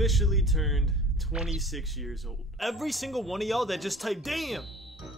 officially turned 26 years old. Every single one of y'all that just typed damn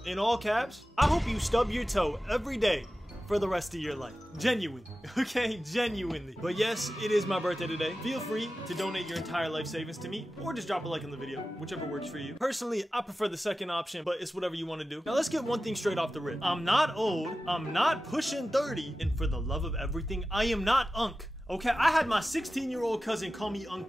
in all caps, I hope you stub your toe every day for the rest of your life. Genuinely. Okay? Genuinely. But yes, it is my birthday today. Feel free to donate your entire life savings to me or just drop a like in the video, whichever works for you. Personally, I prefer the second option, but it's whatever you want to do. Now let's get one thing straight off the rip. I'm not old, I'm not pushing 30, and for the love of everything, I am not unk. Okay, I had my 16 year old cousin call me unk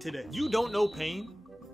today. You don't know pain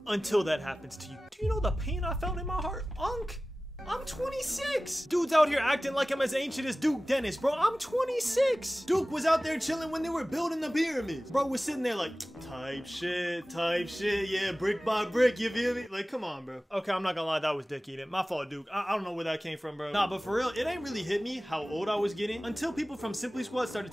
until that happens to you. Do you know the pain I felt in my heart? Unk! I'm 26. Dude's out here acting like I'm as ancient as Duke Dennis, bro. I'm 26. Duke was out there chilling when they were building the pyramids. Bro was sitting there like, type shit, type shit, yeah, brick by brick, you feel me? Like, come on, bro. Okay, I'm not gonna lie, that was dick eating. My fault, Duke. I, I don't know where that came from, bro. Nah, but for real, it ain't really hit me how old I was getting until people from Simply Squad started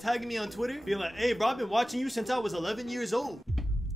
tagging me on Twitter, being like, hey, bro, I've been watching you since I was 11 years old.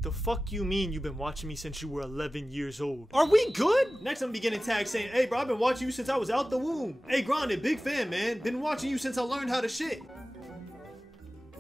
The fuck you mean you've been watching me since you were 11 years old? Are we good? Next I'm beginning tags saying, hey bro, I've been watching you since I was out the womb. Hey Grinded, big fan man. Been watching you since I learned how to shit.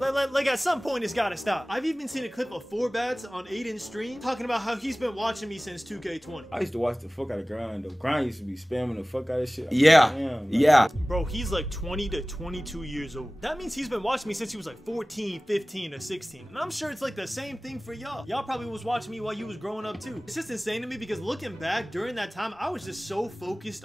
Like, like, like, at some point it's gotta stop. I've even seen a clip of four bats on Aiden's stream talking about how he's been watching me since 2K20. I used to watch the fuck out of Grind though. Grind used to be spamming the fuck out of shit. Yeah. Damn, yeah. Bro, he's like 20 to 22 years old. That means he's been watching me since he was like 14, 15, or 16. And I'm sure it's like the same thing for y'all. Y'all probably was watching me while you was growing up too. It's just insane to me because looking back during that time, I was just so focused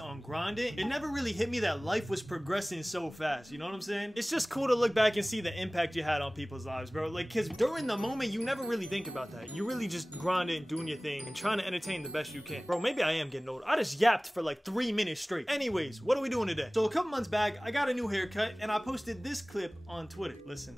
on grinding. It never really hit me that life was progressing so fast. You know what I'm saying? It's just cool to look back and see the impact you had on people's lives, bro. Like, cause during the moment, you never really think about that. You really just grinding, doing your thing, and trying to entertain the best you can. Bro, maybe I am getting old. I just yapped for like three minutes straight. Anyways, what are we doing today? So a couple months back, I got a new haircut, and I posted this clip on Twitter. Listen,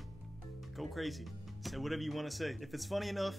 go crazy. Say whatever you want to say. If it's funny enough,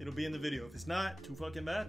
it'll be in the video. If it's not, too fucking bad.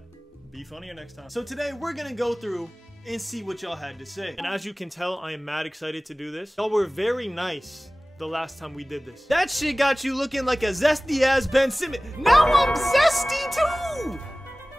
Be funnier next time. So today, we're gonna go through and see what y'all had to say. And as you can tell, I am mad excited to do this. Y'all were very nice the last time we did this. That shit got you looking like a zesty ass Ben Simmons. Now I'm zesty too!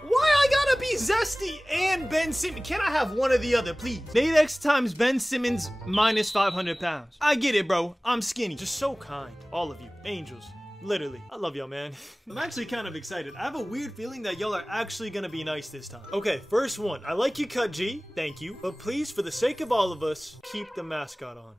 Why I gotta be zesty and Ben Simmons? Can I have one or the other, please? Nadex times Ben Simmons minus 500 pounds. I get it, bro. I'm skinny. Just so kind. All of you. Angels. Literally. I love y'all, man. I'm actually kind of excited. I have a weird feeling that y'all are actually gonna be nice this time. Okay, first one. I like you, Cut G. Thank you. But please, for the sake of all of us, keep the mascot on.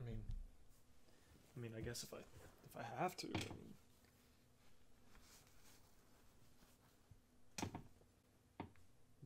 I mean, I mean, I guess if I, if I have to. I mean.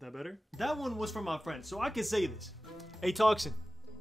That better? That one was from my friend, so I can say this. Hey, Toxin,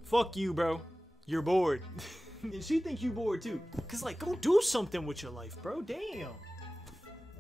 fuck you, bro. You're bored. and she thinks you bored too. Cause like, go do something with your life, bro. Damn.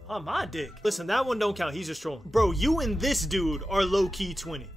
On my dick. Listen, that one don't count. He's just trolling. Bro, you and this dude are low-key twinning.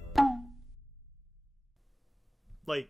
Like,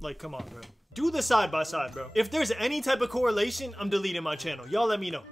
like, come on, bro. Do the side by side, bro. If there's any type of correlation, I'm deleting my channel. Y'all let me know.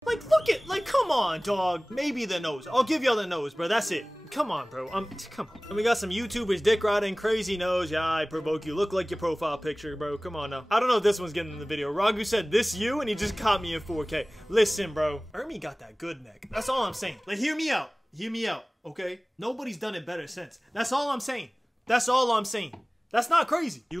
Like, look at, like, come on, dog. Maybe the nose. I'll give y'all the nose, bro. That's it. Come on, bro. Um, come on. And we got some YouTubers dick riding, crazy nose. Yeah, I provoke you. Look like your profile picture, bro. Come on now. I don't know if this one's getting in the video. Ragu said this you, and he just caught me in 4K. Listen, bro. Ermi got that good neck. That's all I'm saying. Like, hear me out. Hear me out, okay? Nobody's done it better since. That's all I'm saying. That's all I'm saying. That's not crazy. You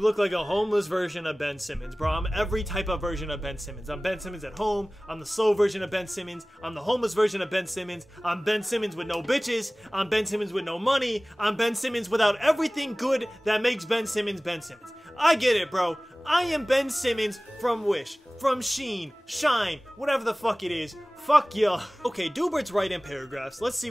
look like a homeless version of Ben Simmons, bro. I'm every type of version of Ben Simmons. I'm Ben Simmons at home. I'm the slow version of Ben Simmons. I'm the homeless version of Ben Simmons. I'm Ben Simmons with no bitches. I'm Ben Simmons with no money. I'm Ben Simmons without everything good that makes Ben Simmons Ben Simmons. I get it, bro. I am Ben Simmons from Wish, from Sheen, Shine, whatever the fuck it is. Fuck ya. Okay, Dubert's right in paragraphs. Let's see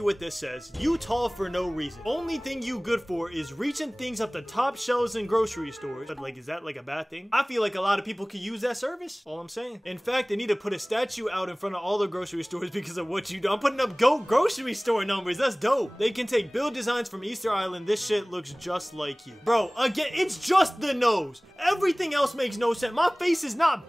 what this says. You tall for no reason. Only thing you good for is reaching things up the top shelves in grocery stores. But like, is that like a bad thing? I feel like a lot of people could use that service. All I'm saying. In fact, they need to put a statue out in front of all the grocery stores because of what you do. I'm putting up GOAT grocery store numbers. That's dope. They can take build designs from Easter Island. This shit looks just like you. Bro, again, it's just the nose. Everything else makes no sense. My face is not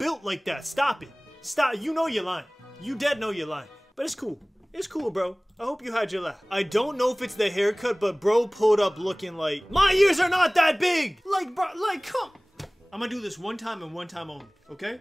built like that. Stop it. Stop. You know you're lying. You dead know you're lying. But it's cool. It's cool, bro. I hope you had your laugh. I don't know if it's the haircut, but bro pulled up looking like, my ears are not that big. Like, bro, like, come. I'm gonna do this one time and one time only, okay?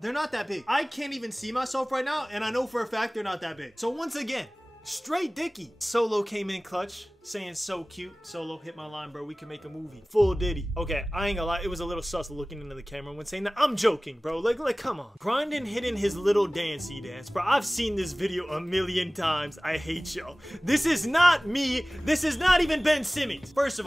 They're not that big. I can't even see myself right now, and I know for a fact they're not that big. So once again, Straight Dicky. Solo came in clutch, saying so cute. Solo hit my line, bro. We can make a movie. Full Diddy. Okay, I ain't gonna lie. It was a little sus looking into the camera when saying that. I'm joking, bro. Like, like, come on. Grinding hitting his little dancey dance, bro. I've seen this video a million times. I hate y'all. This is not me. This is not even Ben Simmons. First of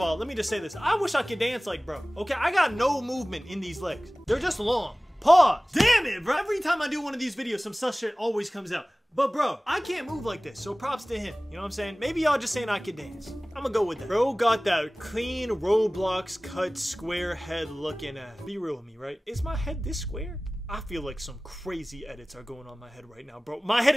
all, let me just say this. I wish I could dance like bro. Okay, I got no movement in these legs. They're just long. Pause. Damn it, bro. Every time I do one of these videos, some sus shit always comes out. But bro, I can't move like this, so props to him. You know what I'm saying? Maybe y'all just saying I can dance. I'm gonna go with that. Bro got that clean Roblox cut square head looking at. Be real with me, right? Is my head this square? I feel like some crazy edits are going on my head right now, bro. My head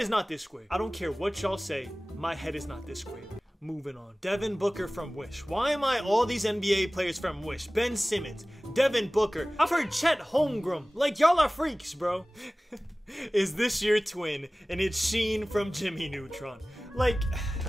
is not this square. I don't care what y'all say, my head is not this square. Moving on. Devin Booker from Wish. Why am I all these NBA players from Wish? Ben Simmons, Devin Booker. I've heard Chet Holmgren. Like, y'all are freaks, bro. is this your twin? And it's Sheen from Jimmy Neutron. Like,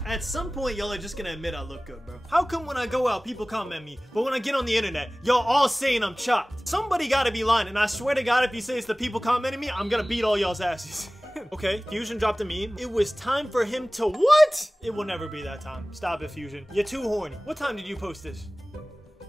at some point, y'all are just gonna admit I look good, bro. How come when I go out, people comment me, but when I get on the internet, y'all all saying I'm chopped? Somebody gotta be lying, and I swear to God, if he says the people commenting me, I'm gonna beat all y'all's asses. okay, Fusion dropped a meme. It was time for him to what? It will never be that time. Stop it, Fusion. You're too horny. What time did you post this?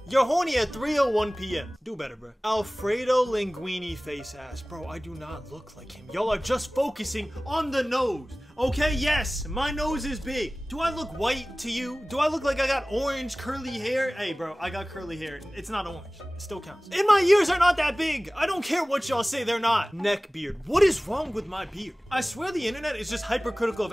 You're horny at 3.01 p.m. Do better, bro. Alfredo Linguini face ass. Bro, I do not look like him. Y'all are just focusing on the nose. Okay, yes, my nose is big. Do I look white to you? Do I look like I got orange curly hair? Hey, bro, I got curly hair. It's not orange. It still counts. And my ears are not that big. I don't care what y'all say, they're not. Neck beard. What is wrong with my beard? I swear the internet is just hypercritical of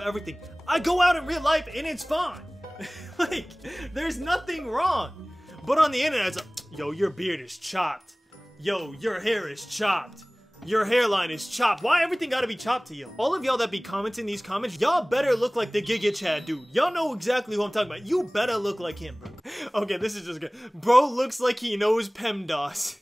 everything. I go out in real life and it's fine. like, there's nothing wrong. But on the internet, it's like, yo, your beard is chopped. Yo, your hair is chopped. Your hairline is chopped. Why everything gotta be chopped to you? All of y'all that be commenting these comments, y'all better look like the Giga Chad dude. Y'all know exactly who I'm talking about. You better look like him, bro. Okay, this is just good. Bro looks like he knows PEMDAS.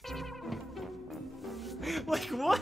like, what?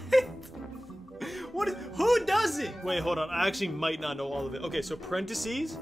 What? Who does it? Wait, hold on. I actually might not know all of it. Okay, so parentheses,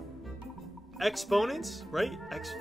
exponents, right? X,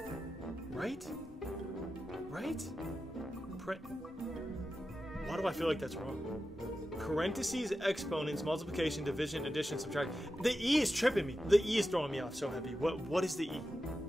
right? Right? Pre Why do I feel like that's wrong? Parentheses, exponents, multiplication, division, addition, subtract. The E is tripping me. The E is throwing me off so heavy. What What is the E?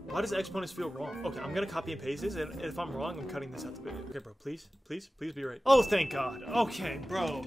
Why does exponents feel wrong? Okay, I'm gonna copy and paste this, and if I'm wrong, I'm cutting this out the video. Okay, bro, please, please, please be right. Oh, thank God. Okay, bro.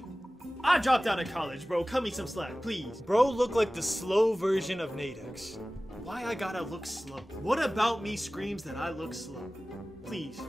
I dropped out of college, bro. Cut me some slack, please. Bro look like the slow version of Nadex. Why I gotta look slow? What about me screams that I look slow? Please,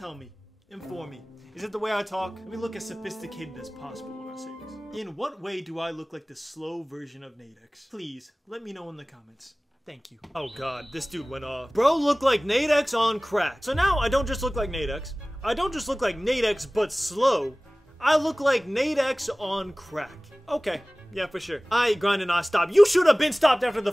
Tell me. Inform me. Is it the way I talk? Let me look as sophisticated as possible when I say this. In what way do I look like the slow version of Nadex? Please, let me know in the comments. Thank you. Oh god, this dude went off. Bro look like Nadex on crack. So now I don't just look like Nadex. I don't just look like Nadex, but slow. I look like Nadex on crack. Okay, yeah, for sure. I grind and I stop. You should have been stopped after the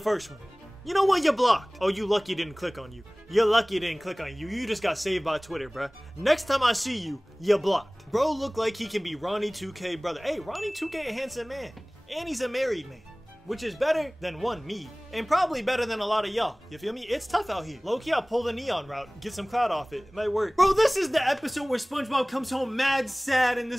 first one. You know what? You're blocked. Oh, you lucky didn't click on you. You're lucky it didn't click on you. You just got saved by Twitter, bruh. Next time I see you, you're blocked. Bro look like he can be Ronnie 2K brother. Hey, Ronnie 2K a handsome man. And he's a married man. Which is better than one me. And probably better than a lot of y'all. You feel me? It's tough out here. Low-key, I'll pull the neon route. Get some cloud off it. It might work. Bro, this is the episode where SpongeBob comes home mad sad in the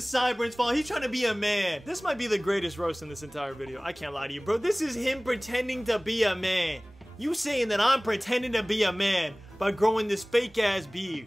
Sideburns fall. He's trying to be a man. This might be the greatest roast in this entire video. I can't lie to you, bro. This is him pretending to be a man. You saying that I'm pretending to be a man by growing this fake ass beard.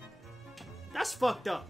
That's fucked up.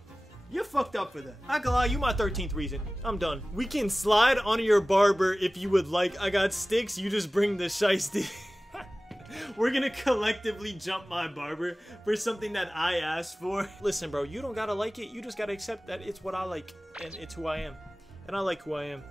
You're fucked up for that. I can lie, you my 13th reason. I'm done. We can slide on your barber if you would like. I got sticks, you just bring the shiesty. We're gonna collectively jump my barber for something that I asked for. Listen, bro, you don't gotta like it. You just gotta accept that it's what I like and it's who I am. And I like who I am,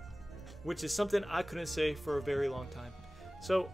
which is something I couldn't say for a very long time. So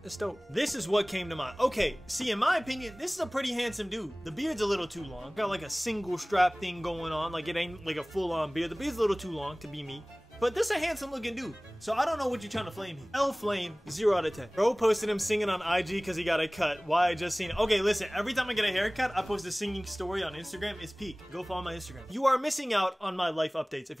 it's dope. This is what came to mind. Okay, see, in my opinion, this is a pretty handsome dude. The beard's a little too long. Got like a single strap thing going on. Like it ain't like a full-on beard. The beard's a little too long to be me. But this a handsome looking dude. So I don't know what you're trying to flame him. L flame, 0 out of 10. Bro posted him singing on IG because he got a cut. Why I just seen it. Okay, listen, every time I get a haircut, I post a singing story on Instagram. It's peak. Go follow my Instagram. You are missing out on my life updates if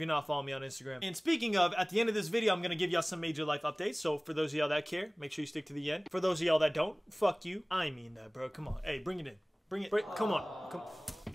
you're not following me on Instagram. And speaking of, at the end of this video, I'm going to give y'all some major life updates. So for those of y'all that care, make sure you stick to the end. For those of y'all that don't, fuck you. I mean that, bro. Come on. Hey, bring it in. Bring it. Bring, come on. Come,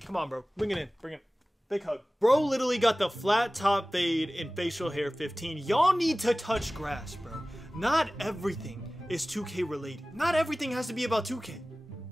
come on, bro. Bring it in. Bring it. Big hug. Bro literally got the flat top fade in facial hair 15. Y'all need to touch grass, bro. Not everything is 2K related. Not everything has to be about 2K.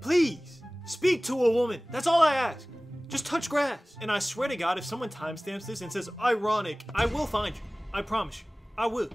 Please, speak to a woman. That's all I ask. Just touch grass. And I swear to God, if someone timestamps this and says ironic, I will find you. I promise you. I will.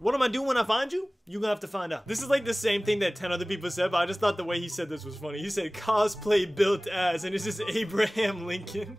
What am I doing when I find you? You gonna have to find out. This is like the same thing that 10 other people said, but I just thought the way he said this was funny. He said cosplay built as, and it's just Abraham Lincoln.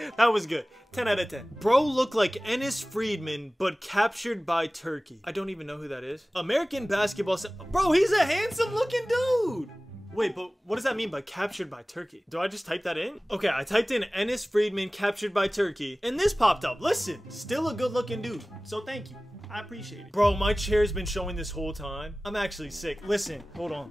that was good. 10 out of 10. Bro looked like Enes Freedom, but captured by Turkey. I don't even know who that is. American basketball. Bro, he's a handsome looking dude. Wait, but what does that mean by captured by Turkey? Do I just type that in? Okay, I typed in Enes Freedom captured by Turkey, and this popped up. Listen, still a good looking dude. So thank you. I appreciate it. Bro, my chair's been showing this whole time. I'm actually sick. Listen, hold on.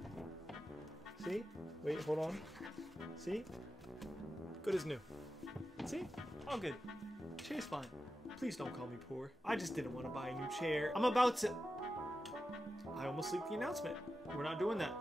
See? Wait, hold on. See? Good as new. See? All good. Chair's fine. Please don't call me poor. I just didn't want to buy a new chair. I'm about to... I almost leaked the announcement. We're not doing that.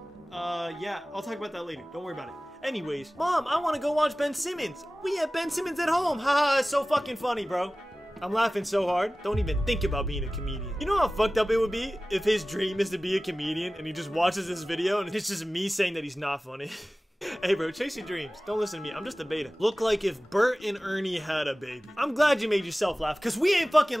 Uh, yeah, I'll talk about that later. Don't worry about it. Anyways, Mom, I want to go watch Ben Simmons. We have Ben Simmons at home. Haha, it's so fucking funny, bro. I'm laughing so hard, don't even think about being a comedian. You know how fucked up it would be if his dream is to be a comedian and he just watches this video and it's just me saying that he's not funny. hey bro, chase your dreams. Don't listen to me. I'm just a beta. Look like if Bert and Ernie had a baby. I'm glad you made yourself laugh because we ain't fucking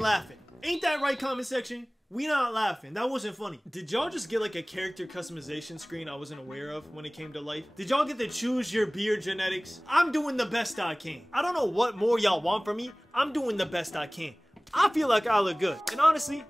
laughing. Ain't that right, comment section? We not laughing. That wasn't funny. Did y'all just get like a character customization screen I wasn't aware of when it came to life? Did y'all get to choose your beard genetics? I'm doing the best I can. I don't know what more y'all want from me. I'm doing the best I can. I feel like I look good. And honestly,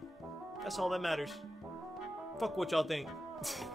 that's all that matters. Fuck what y'all think.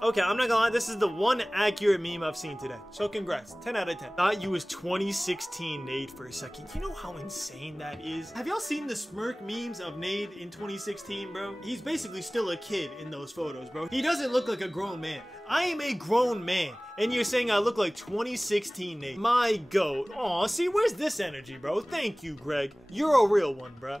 Okay, I'm not gonna lie, this is the one accurate meme I've seen today. So congrats, 10 out of 10. Thought you was 2016 Nade for a second. You know how insane that is? Have y'all seen the smirk memes of Nade in 2016, bro? He's basically still a kid in those photos, bro. He doesn't look like a grown man. I am a grown man, and you're saying I look like 2016 Nade. My goat. Aw, see, where's this energy, bro? Thank you, Greg. You're a real one, bruh.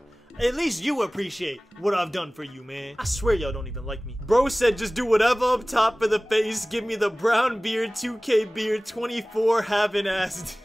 At least you appreciate what I've done for you, man. I swear y'all don't even like me. Bro said just do whatever up top of the face. Give me the brown beard, 2K beard, 24 having asked.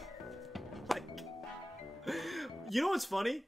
like, you know what's funny?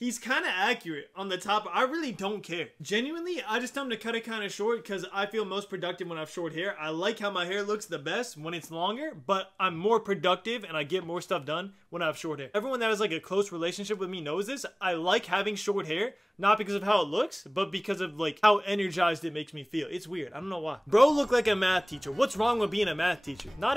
He's kind of accurate on the top. I really don't care. Genuinely, I just tell him to cut it kind of short because I feel most productive when I have short hair. I like how my hair looks the best when it's longer, but I'm more productive and I get more stuff done when I have short hair. Everyone that has like a close relationship with me knows this. I like having short hair, not because of how it looks, but because of like how energized it makes me feel. It's weird. I don't know why. Bro look like a math teacher. What's wrong with being a math teacher? Not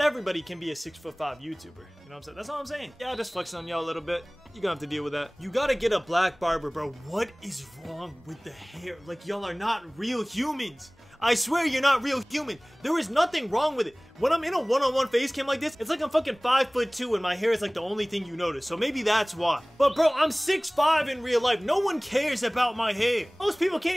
everybody can be a six foot five YouTuber. You know what I'm saying? That's all I'm saying. Yeah, just flexing on y'all a little bit. You're gonna have to deal with that. You gotta get a black barber, bro. What is wrong with the hair? Like, y'all are not real humans. I swear you're not real human. There is nothing wrong with it. When I'm in a one-on-one -on -one face cam like this, it's like I'm fucking five foot two and my hair is like the only thing you notice. So maybe that's why. But bro, I'm six five in real life. No one cares about my hair. Most people can't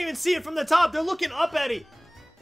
even see it from the top. They're looking up at it.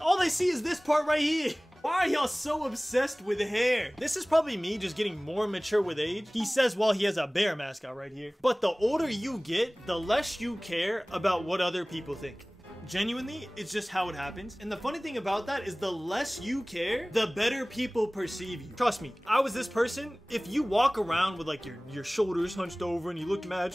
All they see is this part right here. Why are y'all so obsessed with hair? This is probably me just getting more mature with age. He says while he has a bear mascot right here. But the older you get, the less you care about what other people think. Genuinely, it's just how it happens. And the funny thing about that is the less you care, the better people perceive you. Trust me, I was this person. If you walk around with like your, your shoulders hunched over and you look mad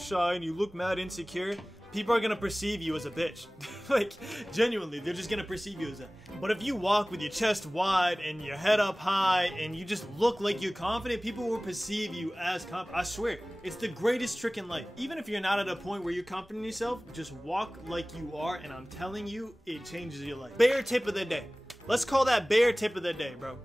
shy and you look mad insecure, people are gonna perceive you as a bitch. like, genuinely, they're just gonna perceive you as a. But if you walk with your chest wide and your head up high and you just look like you're confident, people will perceive you as confident. I swear, it's the greatest trick in life. Even if you're not at a point where you're confident in yourself, just walk like you are, and I'm telling you, it changes your life. Bear tip of the day. Let's call that bear tip of the day, bro.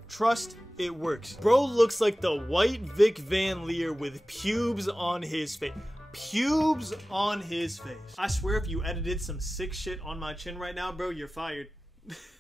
Trust it works. Bro looks like the white Vic Van Lier with pubes on his face pubes on his face. I swear if you edited some sick shit on my chin right now, bro, you're fired.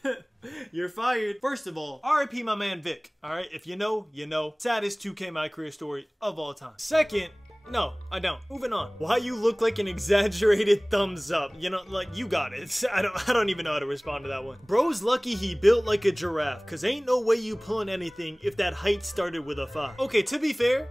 You're fired. First of all, RIP my man Vic. Alright, if you know, you know. Saddest 2K my career story of all time. Second, no, I don't. Moving on. Why you look like an exaggerated thumbs up? You know, like you got it. I don't I don't even know how to respond to that one. Bro's lucky he built like a giraffe, cause ain't no way you pulling anything if that height started with a five. Okay, to be fair,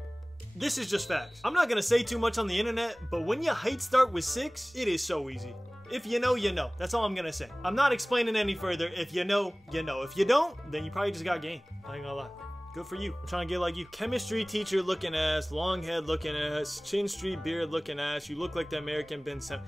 this is just facts. I'm not gonna say too much on the internet, but when your height start with six, it is so easy. If you know, you know. That's all I'm gonna say. I'm not explaining any further. If you know, you know. If you don't, then you probably just got game. I ain't gonna lie. Good for you. I'm trying to get like you. Chemistry teacher looking ass, long head looking ass, chin street beard looking ass. You look like the American Ben Sem.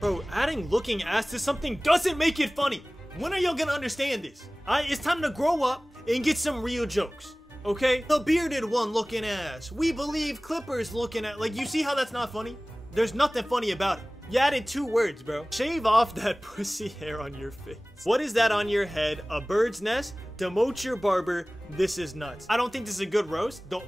Bro, adding looking ass to something doesn't make it funny. When are y'all gonna understand this? Alright, it's time to grow up and get some real jokes. Okay? The bearded one looking ass. We believe Clippers looking at like you see how that's not funny? There's nothing funny about it. You added two words, bro. Shave off that pussy hair on your face. What is that on your head? A bird's nest? Demote your barber. This is nuts. I don't think this is a good roast. The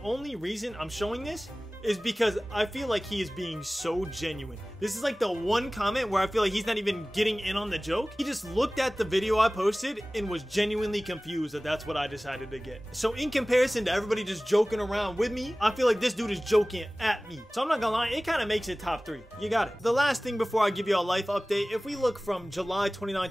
only reason I'm showing this is because I feel like he is being so genuine. This is like the one comment where I feel like he's not even getting in on the joke. He just looked at the video I posted and was genuinely confused that that's what I decided to get. So in comparison to everybody just joking around with me, I feel like this dude is joking at me. So I'm not gonna lie, it kind of makes it top three. You got it. The last thing before I give you a life update, if we look from July 29,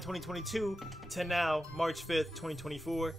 2022 to now, March 5th, 2024,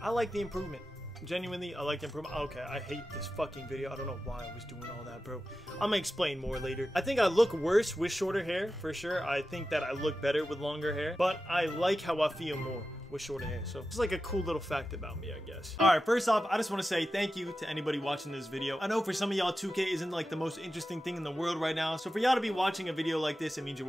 I like the improvement. Genuinely, I like the improvement. Okay, I hate this fucking video. I don't know why I was doing all that, bro. I'm gonna explain more later. I think I look worse with shorter hair, for sure. I think that I look better with longer hair, but I like how I feel more with short hair. So it's like a cool little fact about me, I guess. All right, first off, I just want to say thank you to anybody watching this video. I know for some of y'all, 2K isn't like the most interesting thing in the world right now. So for y'all to be watching a video like this, it means you're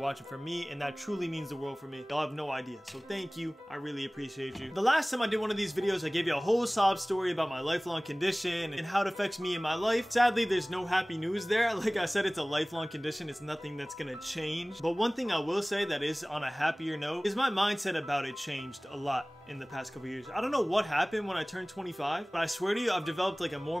watching for me, and that truly means the world for me. Y'all have no idea. So thank you. I really appreciate you. The last time I did one of these videos, I gave you a whole sob story about my lifelong condition and how it affects me in my life. Sadly, there's no happy news there. Like I said, it's a lifelong condition. It's nothing that's gonna change. But one thing I will say that is on a happier note is my mindset about it changed a lot in the past couple years. I don't know what happened when I turned 25, but I swear to you, I've developed like a more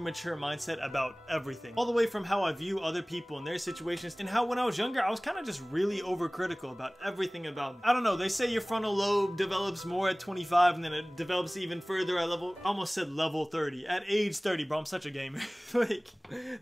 mature mindset about everything. All the way from how I view other people and their situations and how when I was younger, I was kind of just really overcritical about everything about me. I don't know, they say your frontal lobe develops more at 25 and then it develops even further at level, almost said level 30. At age 30, bro, I'm such a gamer. like,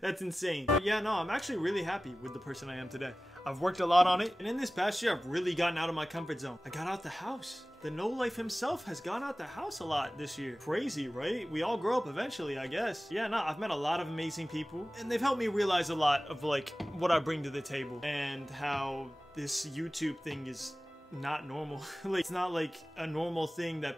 that's insane. But yeah, no, I'm actually really happy with the person I am today. I've worked a lot on it, and in this past year, I've really gotten out of my comfort zone. I got out the house. The No Life himself has gone out the house a lot this year. Crazy, right? We all grow up eventually, I guess. Yeah, no, I've met a lot of amazing people, and they've helped me realize a lot of like what I bring to the table and how this YouTube thing is not normal. like it's not like a normal thing that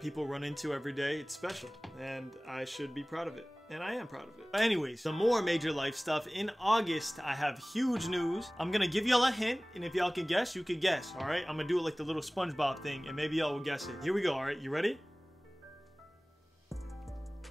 people run into every day. It's special, and I should be proud of it and I am proud of it. But anyways, some more major life stuff. In August, I have huge news. I'm gonna give y'all a hint, and if y'all can guess, you can guess, all right? I'm gonna do it like the little SpongeBob thing, and maybe y'all will guess it. Here we go, all right? You ready?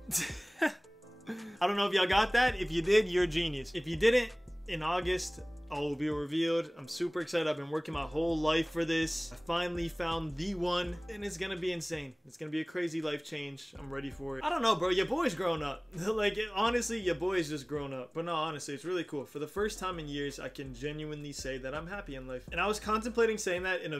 I don't know if y'all got that. If you did, you're a genius. If you didn't, in August, all will be revealed. I'm super excited. I've been working my whole life for this. I finally found the one, and it's gonna be insane. It's gonna be a crazy life change. I'm ready for it. I don't know, bro. Your boy's grown up. like, honestly, your boy's just grown up. But no, honestly, it's really cool. For the first time in years, I can genuinely say that I'm happy in life. And I was contemplating saying that in a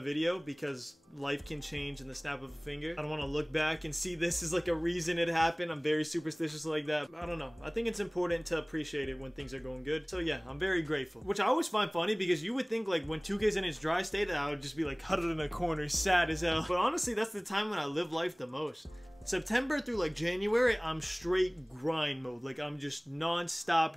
video because life can change in the snap of a finger. I don't want to look back and see this as like a reason it happened. I'm very superstitious like that. I don't know. I think it's important to appreciate it when things are going good. So yeah, I'm very grateful. Which I always find funny because you would think like when 2K's in its dry state, I would just be like huddled in a corner, sad as hell. But honestly, that's the time when I live life the most. September through like January, I'm straight grind mode. Like I'm just non-stop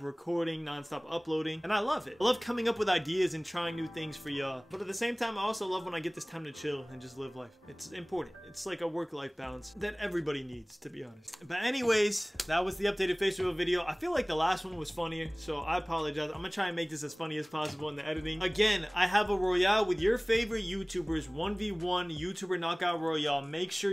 recording, non-stop uploading, and I love it. I love coming up with ideas and trying new things for y'all. But at the same time, I also love when I get this time to chill and just live life. It's important. It's like a work-life balance that everybody needs, to be honest. But anyways, that was the updated Facebook video. I feel like the last one was funnier, so I apologize. I'm gonna try and make this as funny as possible in the editing. Again, I have a Royale with your favorite YouTubers, 1v1 YouTuber Knockout Royale. Make sure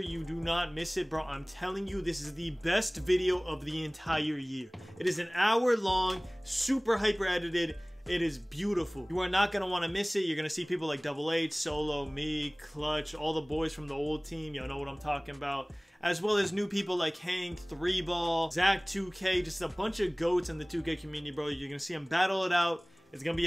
you do not miss it, bro. I'm telling you, this is the best video of the entire year. It is an hour long, super hyper edited. It is beautiful. You are not going to want to miss it. You're going to see people like Double H, Solo, me, Clutch, all the boys from the old team. Y'all know what I'm talking about as well as new people like Hank, 3Ball, Zach2K, just a bunch of goats in the 2K community, bro. You're gonna see them battle it out. It's gonna be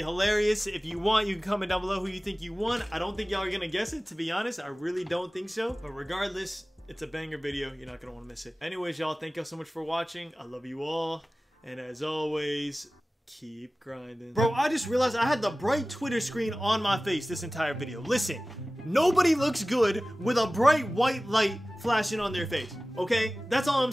hilarious. If you want, you can comment down below who you think you won. I don't think y'all are gonna guess it, to be honest. I really don't think so. But regardless, it's a banger video. You're not gonna wanna miss it. Anyways, y'all, thank y'all so much for watching. I love you all. And as always, keep grinding. Bro, I just realized I had the bright Twitter screen on my face this entire video. Listen, nobody looks good with a bright white light flashing on their face, okay? That's all I'm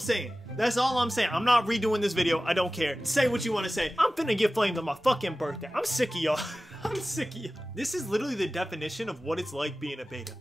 saying. That's all I'm saying. I'm not redoing this video. I don't care. Say what you want to say. I'm finna get flamed on my fucking birthday. I'm sick of y'all. I'm sick of y'all. This is literally the definition of what it's like being a beta.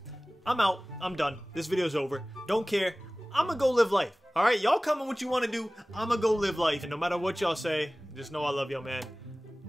I'm out. I'm done. This video's over. Don't care. I'm gonna go live life. All right, y'all coming what you want to do. I'm gonna go live life. And no matter what y'all say, just know I love y'all, man.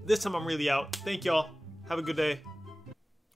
This time I'm really out. Thank y'all. Have a good day.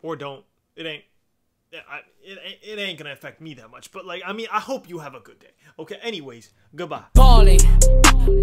Or don't. It ain't. I, it, it ain't gonna affect me that much. But like, I mean, I hope you have a good day. Okay. Anyways, goodbye. Ballin',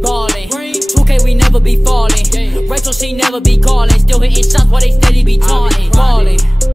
ballin'. 2K, we never be falling. Rachel, she never be calling. Still hitting shots while they steady be taunting. Ballin'.